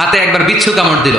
হাতে একবার বিচ্ছু কামড় দিল।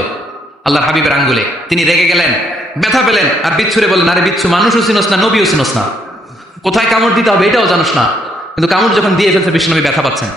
আল্লাহর হাবিবের আঙ্গুলে। তিনি রেগে গেলেন, ব্যথা পেলেন, আর বিচ্ছুরে বললেন, আরে বিচ্ছু, মানুষও চিনস না, নবীও চিনস না। কোথায় কামড় দিতে হবে এটাও জানোস না। কিন্তু কামড় যখন দিয়ে ফেলছে বিশ্বনবী ব্যথা পাচ্ছেন।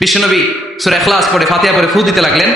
বিশ্বনবী সুরে এখলাস পরে ফাতিয়া পরে ফু দিতে লাগলেন।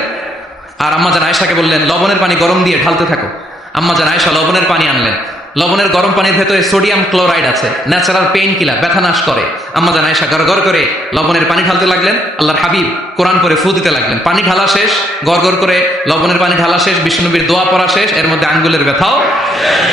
আর আম্মা জান আয়েশাকে বললেন, লবণের পানি গরম দিয়ে ঢালতে থাকো। আম্মা জান আয়েশা লবণের পানি আনলেন। লবণের গরম পানির ভেতরে সোডিয়াম ক্লোরাইড আছে ন্যাচারাল পেইন কিলার ব্যথা নাশ করে। আম্মা জান আয়েশা গড় করে লবণের পানি ঢালতে লাগলেন, আল্লাহর হাবিব কোরআন পরে ফু দিতে লাগলেন। পানি ঢালা শেষ গড় করে লবণের পানি ঢালা শেষ বিষ্ণুবীর দোয়া পড়া শেষ, এর মধ্যে আঙ্গুলের ব্যথাও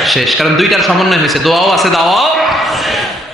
শেষ। কারণ দুইটার সমন্বয় হয়েছে, দোয়াও আছে, দাওয়াও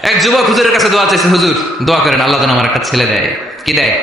এক যুবক হুজুরের কাছে দোয়া চাইছে হুজুর, দোয়া করেন, আল্লাহ যেন আমার একটা ছেলে দেয়। কি দেয়?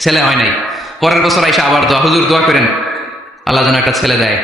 ছেলে হয় নাই। পরের বছর আইসা আবার দোয়া, হুজুর, দোয়া করেন, আল্লাহ যেন একটা ছেলে দেয়।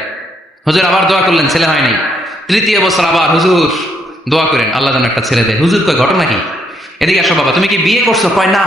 হুজুর আবার দোয়া করলেন, ছেলে হয় নাই। তৃতীয় বছর আবার হুজুর, দোয়া করেন, আল্লাহ যেন একটা ছেলে দেয়। হুজুর কয়, ঘটনা কি? এদিকে আসো বাবা, তুমি কি বিয়ে করছ? কয়, না,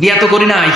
বিয়া তো করি নাই।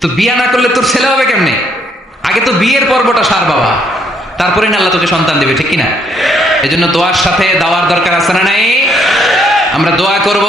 তো বিয়া না করলে তোর ছেলে হবে কেমনে? আগে তো বিয়ের পর্বটা সার বাবা। তারপরে না আল্লাহ তোকে সন্তান দেবে, ঠিক কিনা? এই জন্য দোয়ার সাথে দাওয়ার দরকার আছে না নাই? আমরা দোয়া করব,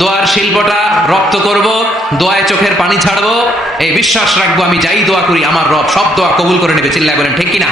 দোয়ার শিল্পটা রপ্ত করব, দোয়ায় চোখের পানি ছাড়বো। এই বিশ্বাস রাখব, আমি যাই দোয়া করি, আমার রব সব দোয়া কবুল করে নেবে চিল্লা করেন ঠিক কিনা?